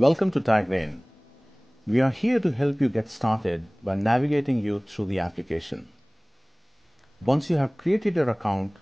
Welcome to TagRain. We are here to help you get started by navigating you through the application. Once you have created your account,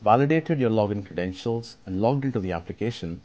validated your login credentials, and logged into the application,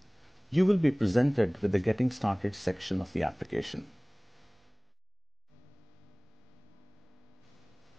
you will be presented with the Getting Started section of the application.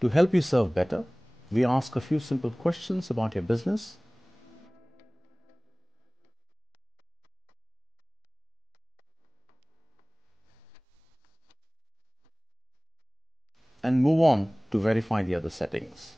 To help you serve better, we ask a few simple questions about your business and move on to verify the other settings.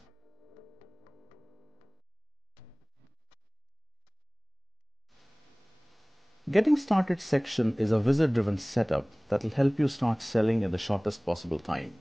Getting Started section is a wizard-driven setup that will help you start selling in the shortest possible time.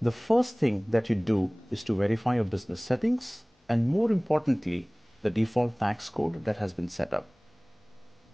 The first thing that you do is to verify your business settings and more importantly, the default tax code that has been set up.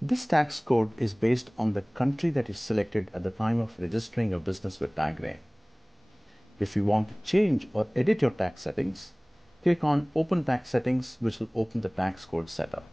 This tax code is based on the country that you selected at the time of registering your business with TagRain. If you want to change or edit your tax settings, click on Open Tax Settings which will open the tax code setup.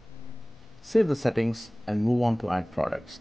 Save the settings and move on to add products.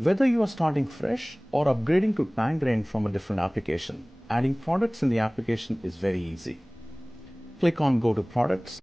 Whether you are starting fresh or upgrading to TagRain from a different application, adding products in the application is very easy. Click on Go to Products,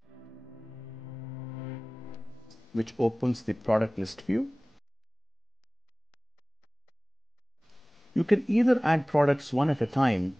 which opens the product list view. You can either add products one at a time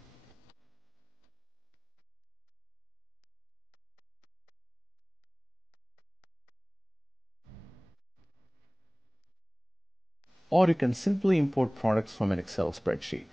or you can simply import products from an Excel spreadsheet.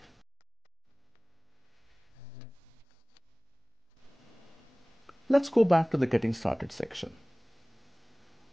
Let's go back to the Getting Started section.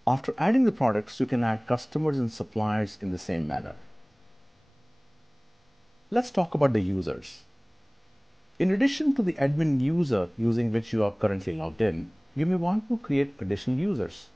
After adding the products, you can add customers and suppliers in the same manner. Let's talk about the users. In addition to the admin user using which you are currently logged in, you may want to create additional users.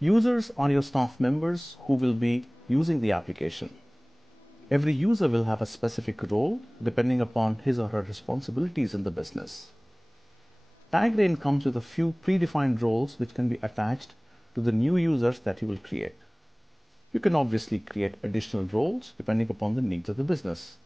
Users are your staff members who will be using the application. Every user will have a specific role depending upon his or her responsibilities in the business. TagRain comes with a few predefined roles which can be attached to the new users that you will create. You can obviously create additional roles depending upon the needs of the business.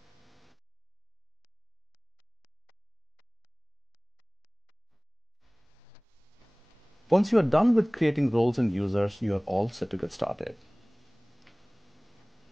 Once you are done with creating roles and users, you are all set to get started.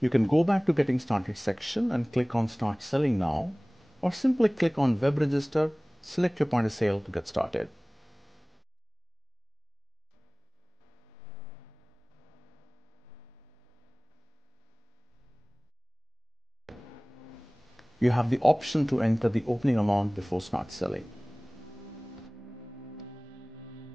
You can go back to Getting Started section and click on Start Selling Now, or simply click on Web Register, select your point of sale to get started. You have the option to enter the opening amount before start selling.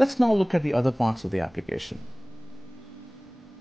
Let's now look at the other parts of the application.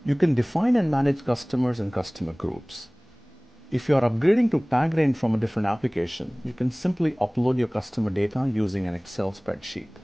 You can define and manage customers and customer groups. If you are upgrading to TagRain from a different application, you can simply upload your customer data using an Excel spreadsheet.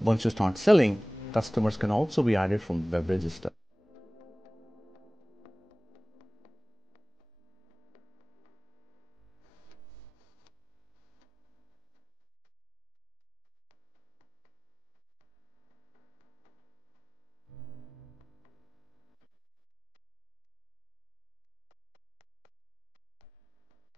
Once you start selling, customers can also be added from the web register.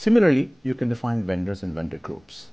Similarly, you can define vendors and vendor groups.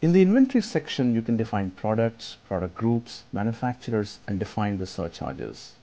In the inventory section, you can define products, product groups, manufacturers, and define the surcharges.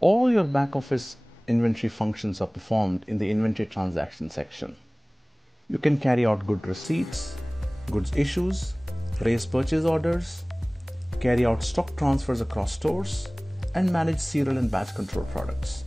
All your back office inventory functions are performed in the inventory transaction section. You can carry out good receipts, goods issues, raise purchase orders, carry out stock transfers across stores, and manage serial and batch control products.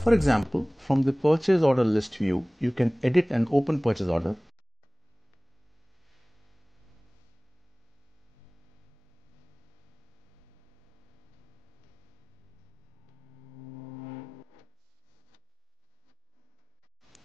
For example, from the purchase order list view, you can edit an open purchase order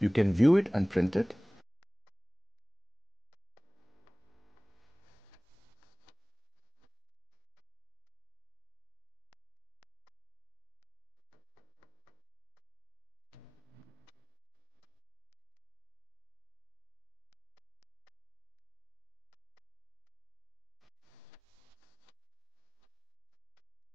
You can view it and print it.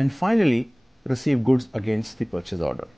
And finally receive goods against the purchase order.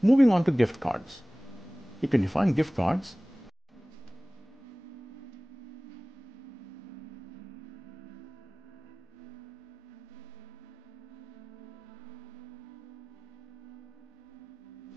Moving on to gift cards. You can define gift cards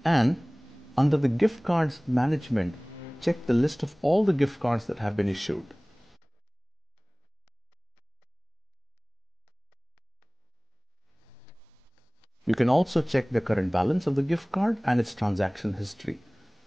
and under the gift cards management, check the list of all the gift cards that have been issued. You can also check the current balance of the gift card and its transaction history.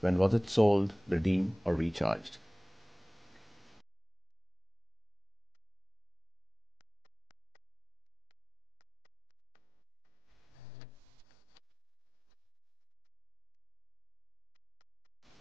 When was it sold, redeemed, or recharged?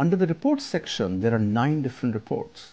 Under the reports section, there are nine different reports.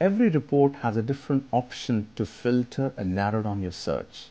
Every report has a different option to filter and narrow down your search.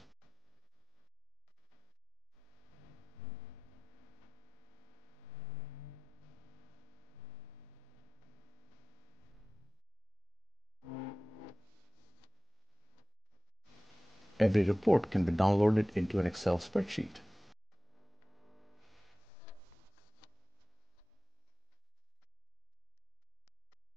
Every report can be downloaded into an Excel spreadsheet.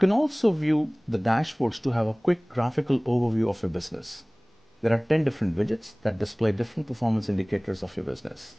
Can also view the dashboards to have a quick graphical overview of your business. There are 10 different widgets that display different performance indicators of your business.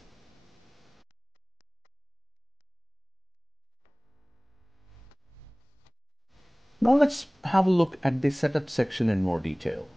Now let's have a look at the setup section in more detail.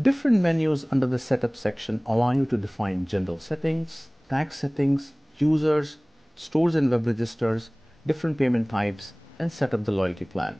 Different menus under the setup section allow you to define general settings, tax settings, users, stores and web registers, different payment types, and set up the loyalty plan.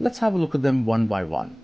Let's have a look at them one by one.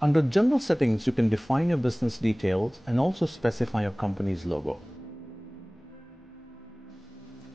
Under General Settings, you can define your business details and also specify your company's logo.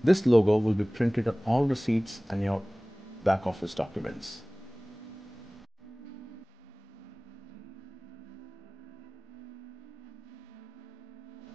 This logo will be printed on all receipts and your back office documents.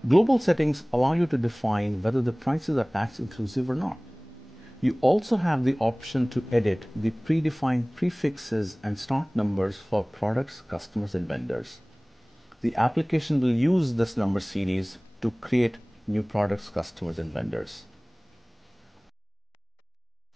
Global settings allow you to define whether the prices are tax inclusive or not. You also have the option to edit the predefined prefixes and start numbers for products, customers, and vendors. The application will use this number series to create new products, customers, and vendors.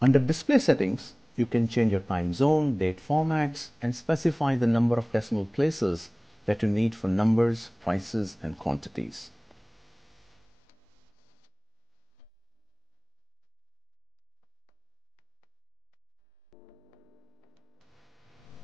Under display settings, you can change your time zone, date formats, and specify the number of decimal places that you need for numbers, prices, and quantities.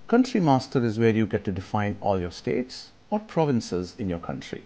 Country Master is where you get to define all your states or provinces in your country.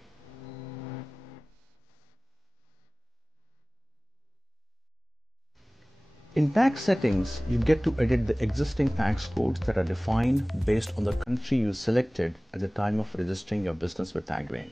In tax settings, you get to edit the existing tax codes that are defined based on the country you selected at the time of registering your business with TagRain.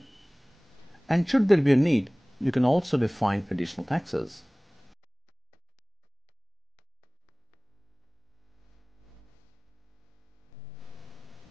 And should there be a need, you can also define additional taxes.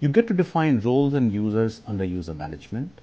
You get to define roles and users under user management.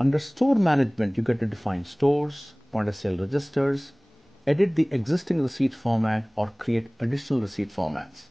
Under store management, you get to define stores, point of sale registers, edit the existing receipt format or create additional receipt formats.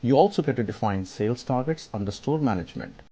You also get to define sales targets under store management.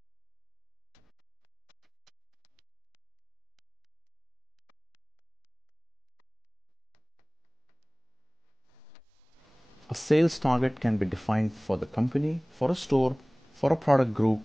A sales target can be defined for the company, for a store, for a product group,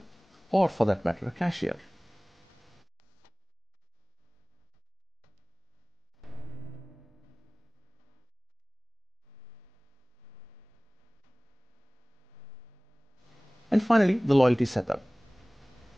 or for that matter, a cashier. And finally, the loyalty setup.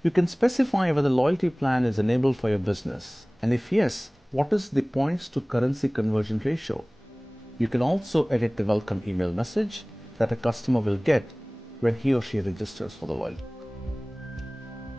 You can specify whether the loyalty plan is enabled for your business, and if yes, what is the points to currency conversion ratio? You can also edit the welcome email message that a customer will get when he or she registers for the loyalty.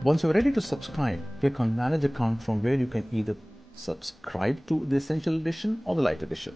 Once you're ready to subscribe, click on Manage Account from where you can either subscribe to the Essential Edition or the Light Edition.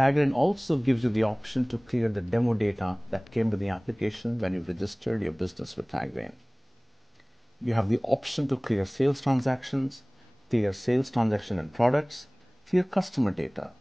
TagRain also gives you the option to clear the demo data that came with the application when you registered your business with TagRain. You have the option to clear sales transactions, clear sales transaction and products, clear customer data.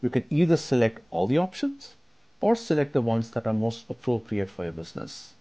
You can either select all the options or select the ones that are most appropriate for your business.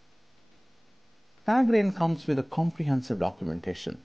TagRain comes with a comprehensive documentation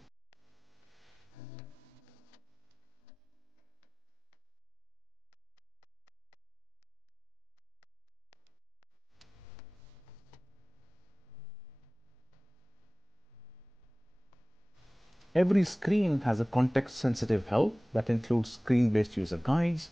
Every screen has a context-sensitive help that includes screen-based user guides,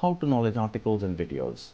how to knowledge articles and videos.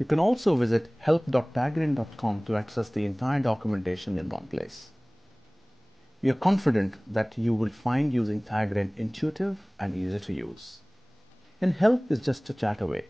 You can also visit help.tagrain.com to access the entire documentation in one place. We are confident that you will find using TagRain intuitive and easy to use. And help is just a chat away.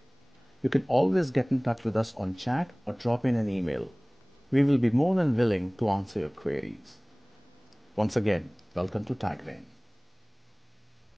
You can always get in touch with us on chat or drop in an email. We will be more than willing to answer your queries. Once again, welcome to TagRain.